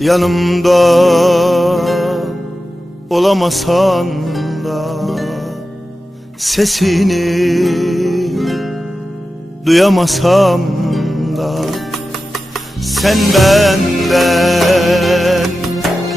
Yanımda olamasan da Sesini duyamasam da Sen benden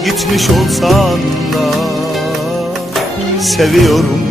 gitmiş olsan da Seviyorum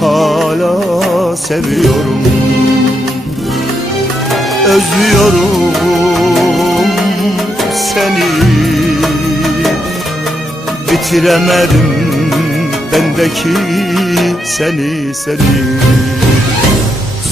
hala seviyorum. Özlüyorum seni. Bitiremedim bendeki seni seni.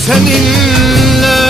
Seninle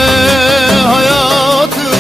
hayatı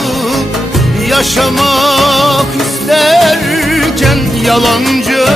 yaşamak isterken Yalancı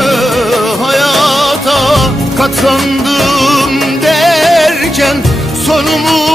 hayata katlandım derken Sonumu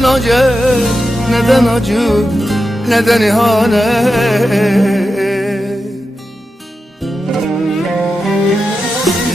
Neden acı, neden acı, neden ihanet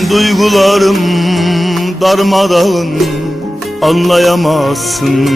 Duygularım darmadağın anlayamazsın.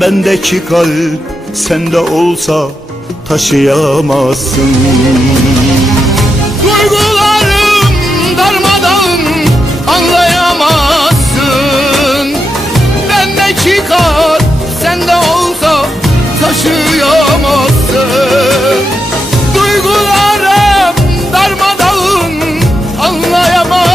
Bendeki kalp sende olsa taşıyamazsın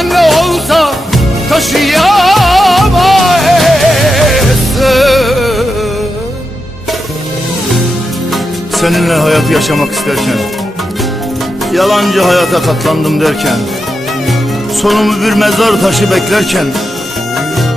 kalp sende olsa taşıyamazsın Seninle hayat yaşamak isterken Yalancı hayata katlandım derken Sonumu bir mezar taşı beklerken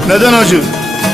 Neden acı,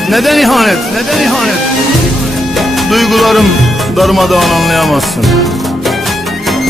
neden ihanet, neden ihanet? Duygularım darmadağın anlayamazsın.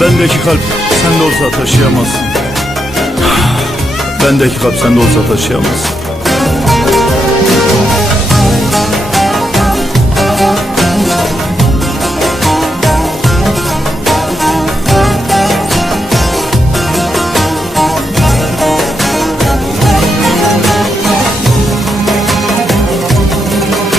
Bendeki kalp sende olsa taşıyamazsın Bendeki kalp sende olsa taşıyamazsın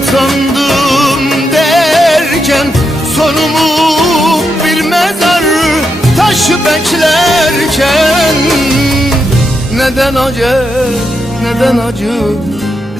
katlandım derken Sonumu bir mezar taşı beklerken. Neden acı, neden acı,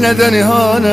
neden ihanet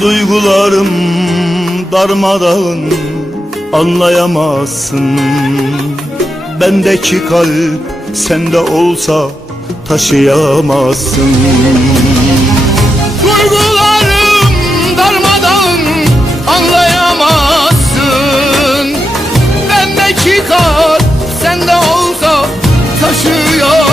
Duygularım darmadağın anlayamazsın. Bendeki kalp sende olsa taşıyamazsın